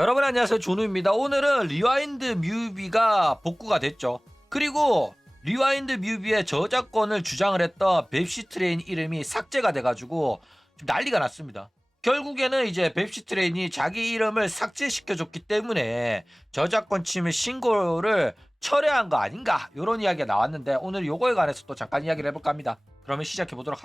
여러분 안녕하세요. 조누입니다. 오늘은 리와인드 뮤비가 복구가 됐죠. 그리고 리와인드 뮤비의 저작권을 주장을 했던 뱁시 트레인 이름이 삭제가 돼가지고 좀 난리가 났습니다. 결국에는 이제 뱁시 트레인이 자기 이름을 삭제시켜줬기 때문에 저작권 침해 신고를 철회한 거 아닌가 이런 이야기가 나왔는데 오늘 요거에 관해서 또 잠깐 이야기를 해볼까 합니다 그러면 시작해 보도록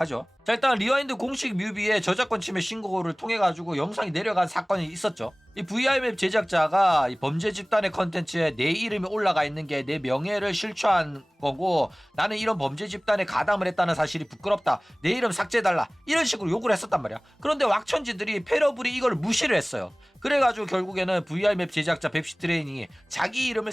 하죠. 자 일단 리와인드 공식 뮤비에 저작권 침해 신고를 통해 가지고 영상이 내려간 사건이 있었죠. 이 VR맵 제작자가 이 범죄 집단의 컨텐츠에 내 이름이 올라가 있는 게 내 명예를 실추한 거고 나는 이런 범죄 집단에 가담을 했다는 사실이 부끄럽다. 내 이름 삭제해달라. 이런 식으로 욕을 했었단 말이야. 그런데 왁천지들이 패러블이 이걸 무시를 했어요. 그래가지고 결국에는 VR맵 제작자 뱁시 트레인이 자기 이름을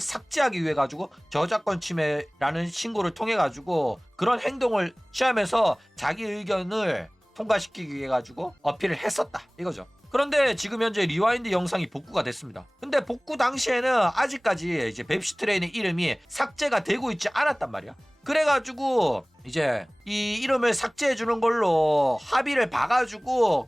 삭제하기 위해 가지고 저작권 침해라는 신고를 통해 가지고 그런 행동을 취하면 서 자기 의견을 통과시키기 위해 가지고 어필을 했었다 이거죠. 그런데 지금 현재 리와인드 영상이 복구가 됐습니다. 근데 복구 당시에는 아직까지 이제 뱁시 트레인의 이름이 삭제가 되고 있지 않았단 말이야. 그래가지고 이제 이 이름을 삭제해 주는 걸로 합의를 봐가지고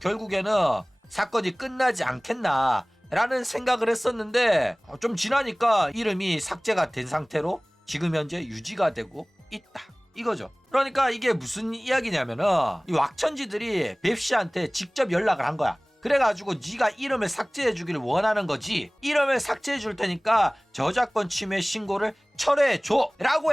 결국에는 사건이 끝나지 않겠나 라는 생각을 했었는데 어, 좀 지나니까 이름이 삭제가 된 상태로 지금 현재 유지가 되고 있다 이거죠 그러니까 이게 무슨 이야기냐면은 이 왁천지들이 뱁시한테 직접 연락을 한 거야. 그래가지고 네가 이름을 삭제해 주기를 원하는 거지. 이름을 삭제해 줄 테니까 저작권 침해 신고를 철회해 줘. 라고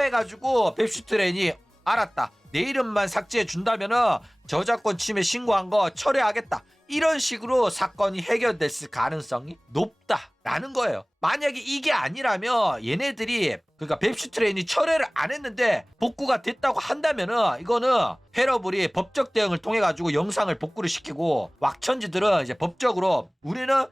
해가지고 뱁시 트레인이 알았다 내 이름만 삭제해 준다면은 저작권 침해 신고한 거 철회하겠다 이런 식으로 사건이 해결됐을 가능성이 높다라는 거예요. 만약에 이게 아니라면 얘네들이 그러니까 뱁시 트레인이 철회를 안 했는데 복구가 됐다고 한다면은 이거는 헤러블이 법적 대응을 통해 가지고 영상을 복구를 시키고 왁천지들은 이제 법적으로 우리는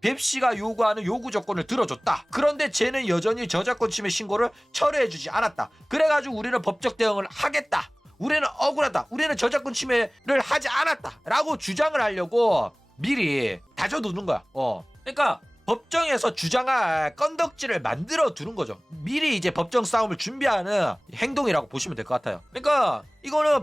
뱁시가 요구하는 요구 조건을 들어줬다. 그런데 쟤는 여전히 저작권 침해 신고를 철회해주지 않았다. 그래가지고 우리는 법적 대응을 하겠다. 우리는 억울하다. 우리는 저작권 침해를 하지 않았다. 라고 주장을 하려고 미리 다져두는 거야. 어. 그러니까 법정에서 주장할 건덕지를 만들어 두는 거죠. 미리 이제 법정 싸움을 준비하는 행동이라고 보시면 될 것 같아요. 그러니까 이거는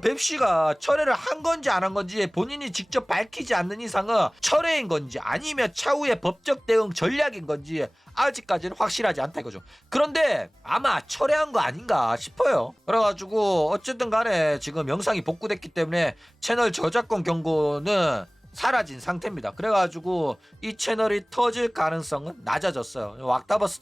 뱁시가 철회를 한 건지 안 한 건지 본인이 직접 밝히지 않는 이상은 철회인 건지 아니면 차후의 법적 대응 전략인 건지 아직까지는 확실하지 않다 이거죠. 그런데 아마 철회한 거 아닌가 싶어요. 그래가지고 어쨌든 간에 지금 영상이 복구됐기 때문에 채널 저작권 경고는 사라진 상태입니다. 그래가지고 이 채널이 터질 가능성은 낮아졌어요. 왁타버스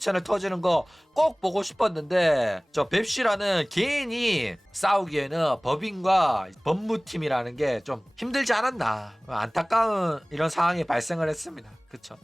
채널 터지는 거 꼭 보고 싶었는데 저 뱁시라는 개인이 싸우기에는 법인과 법무팀이라는 게 좀 힘들지 않았나 안타까운 이런 상황이 발생을 했습니다. 그쵸?